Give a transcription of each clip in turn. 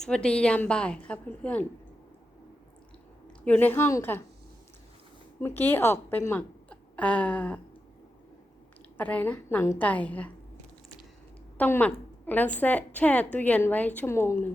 สวัสดียามบ่ายครับเพื่อนๆ อยู่ในห้องค่ะ เมื่อกี้ออกไปหมักออะไรนะ หนังไก่ค่ะ ต้องหมักแล้วแช่แช่ตู้เย็นไว้ชั่วโมงหนึ่ง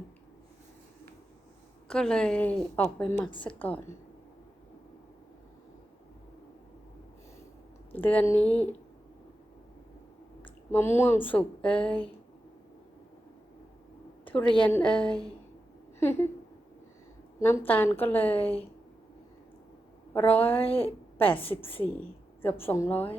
ก็เลยออกไปหมักซะก่อน เดือนนี้มะม่วงสุกเอ้ย ทุเรียนเอ่ยน้ำตาลก็เลยร้อยแปดสิบสี่เกือบสองร้อย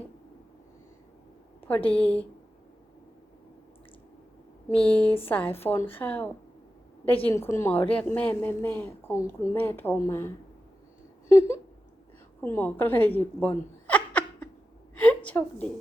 พอดี มีสายโฟนเข้า ได้ยินคุณหมอเรียกแม่แม่แม่คงคุณแม่โทรมา คุณหมอก็เลยหยุดบน โชคดี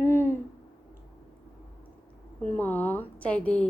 อืม คุณหมอใจดี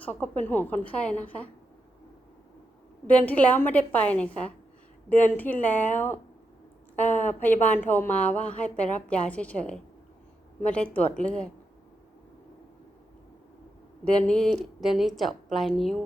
เขาก็เป็นห่วงคนไข้นะคะ เดือนที่แล้วไม่ได้ไปเนี่ยค่ะเดือนที่แล้วพยาบาลโทรมาว่าให้ไปรับยาเฉยๆ ไม่ได้ตรวจเลือด เดือนนี้เดือนนี้เจาะปลายนิ้ว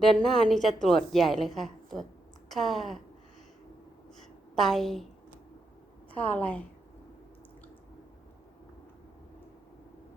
เดือนหน้านี่จะตรวจใหญ่เลยค่ะ ตรวจค่า ไต ค่าอะไร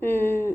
อืม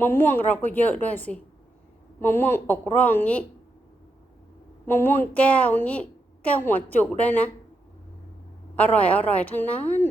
มะม่วงเราก็เยอะด้วยสิมะม่วงอกร่องงี้มะม่วงแก้วงี้ แก้วหัวจุกด้วยนะ อร่อยอร่อยทั้งนั้น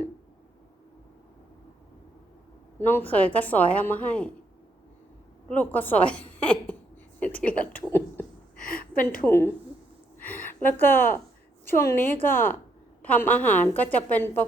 น้องเขยก็สอยเอามาให้ ลูกก็สอยทีละถุง เป็นถุง แล้วก็ช่วงนี้ก็ทำอาหารก็จะเป็นประ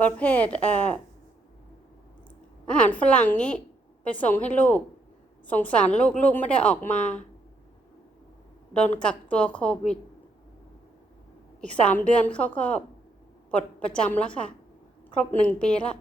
ประเภทเอ่อ อาหารฝรั่งนี้ไปส่งให้ลูก สงสารลูกลูกไม่ได้ออกมา โดนกักตัวโควิด อีกสามเดือนเขาก็ปลดประจำแล้วค่ะ ครบหนึ่งปีละ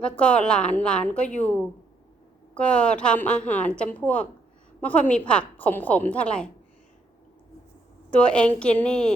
แล้วก็หลานหลานก็อยู่ ก็ทำอาหารจำพวก ไม่ค่อยมีผักขมๆเท่าไหร่ ตัวเองกินนี่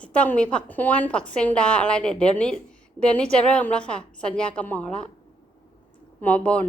จะต้องมีผักห้วนผักเซงดาอะไรเดี๋ยวเดี๋ยวนี้ เดือนนี้จะเริ่มแล้วค่ะ สัญญากับหมอละ หมอบน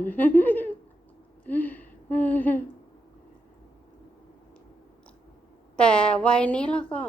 แต่วัยนี้แล้วก็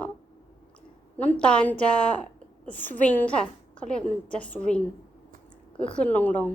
น้ำตาลจะสวิงค่ะ เขาเรียกมันจะสวิง ก็ขึ้นลงลง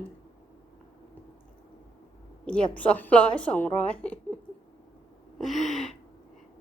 เหยียบสองร้อยสองร้อย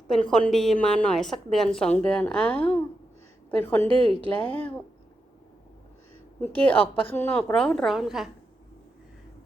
เป็นคนดีมาหน่อยสักเดือนสองเดือน อ้าว เป็นคนดื้ออีกแล้ว มื่อกี้ออกไปข้างนอกร้อนร้อนค่ะ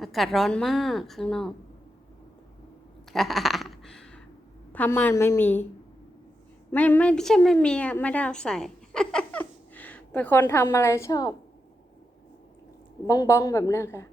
อากาศร้อนมากข้างนอกผ้าม่านไม่มีไม่ไม่ไม่ใช่ไม่มีอะไม่ได้เอาใส่ เป็นคนทำอะไรชอบ บ้องบ้องแบบนี้ค่ะ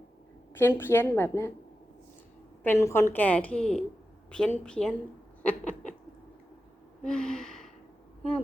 เพี้ยนเพี้ยนแบบนี้เป็นคนแก่ที่เพี้ยนเพี้ยน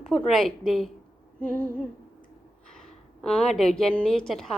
พูดอะไรอีกดี อ๋อเดี๋ยวเย็นนี้จะท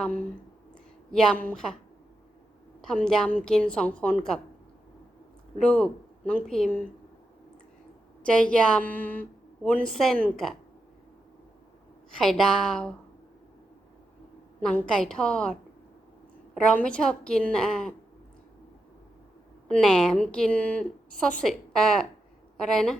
ำยำค่ะทำยำกินสองคนกับลูกน้องพิมพ์ จะยำวุ้นเส้นกับไข่ดาว หนังไก่ทอด เราไม่ชอบกินอ่าแหนมกินซอสสิอ่าอะไรนะ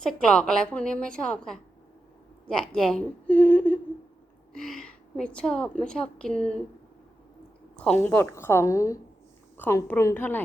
ไส้กรอกอะไรพวกนี้ไม่ชอบค่ะ อยะแยง ไม่ชอบไม่ชอบกินของบดของของปรุงเท่าไหร่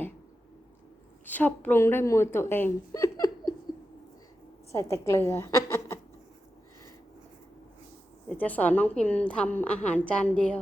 ชอบปรุงด้วยมือตัวเอง ใส่แต่เกลือ เดี๋ยวจะสอนน้องพิมพ์ทำอาหารจานเดียว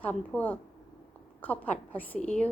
ทำพวกข้าวผัดผัดซีอิ๊ว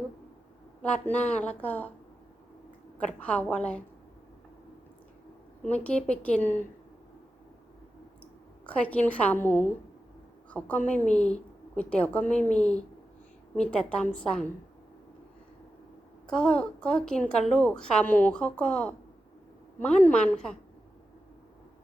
ราดหน้าแล้วก็กระเพราอะไร เมื่อกี้ไปกิน เคยกินขาหมู เขาก็ไม่มีก๋วยเตี๋ยวก็ไม่มี มีแต่ตามสั่ง ก็ก็กินกับลูกขาหมูเขาก็มันมันค่ะ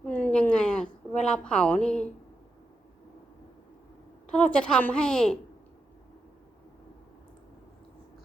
มันยังไงอะเวลาเผานี่ ถ้าเราจะทำให้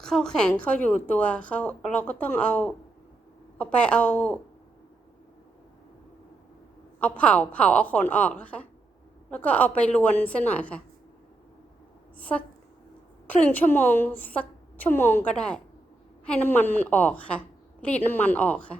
เข้าแข็งเข้าอยู่ตัวเขาเราก็ต้องเอาเอาไปเอา เอาเผาเผาเอาขนออกนะคะ แล้วก็เอาไปลวนซะหน่อยค่ะ สักครึ่งชั่วโมงสักชั่วโมงก็ได้ ให้น้ำมันมันออกค่ะ รีดน้ำมันออกค่ะ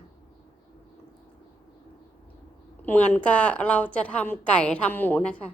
เหมือนกับเราจะทำไก่ทำหมูนะคะ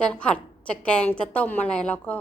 จะผัดจะแกงจะต้มอะไรเราก็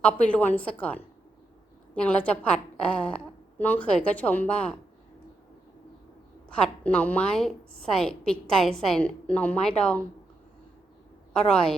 เอาไปรวนซะก่อน อย่างเราจะผัดเอ่อน้องเขยก็ชมว่า ผัดหน่อไม้ใส่ปีกไก่ใส่หน่อไม้ดอง อร่อย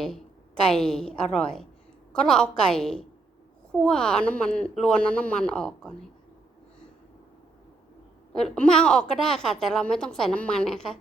ไก่อร่อย ก็เราเอาไก่คั่วเอาน้ำมันรวนเอาน้ำมันออกก่อนไม่เอาออกก็ได้ค่ะ แต่เราไม่ต้องใส่น้ำมันนะคะ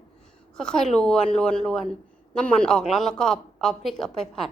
ค่อยๆรวนรวนรวนน้ำมันออกแล้วเราก็เอาเอาพริกเอาไปผัด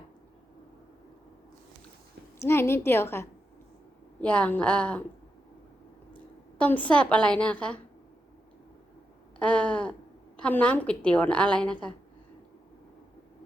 ง่ายนิดเดียวค่ะ อย่างต้มแซบอะไรนะคะ เอ่อทำน้ำก๋วยเตี๋ยวอะไรนะคะ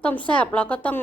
ต้มแซบเราก็ต้อง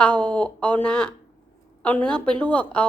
เอาเอานะเอาเนื้อไปลวกเอา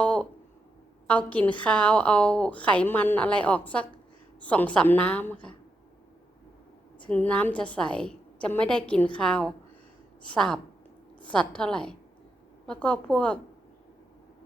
เอากลิ่นคาว เอาไขมันอะไรออกสักสองสามน้ำค่ะ ถึงน้ำจะใสจะไม่ได้กลิ่นคาวสาบสัตว์เท่าไหร่ แล้วก็พวก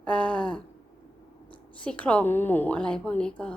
เอ่อซี่โครงหมูอะไรพวกนี้ก็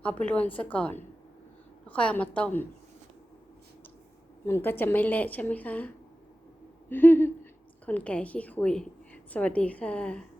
เอาไปรวนซะก่อน ค่อยเอามาต้ม มันก็จะไม่เละใช่ไหมคะ คนแก่ขี้คุย สวัสดีค่ะ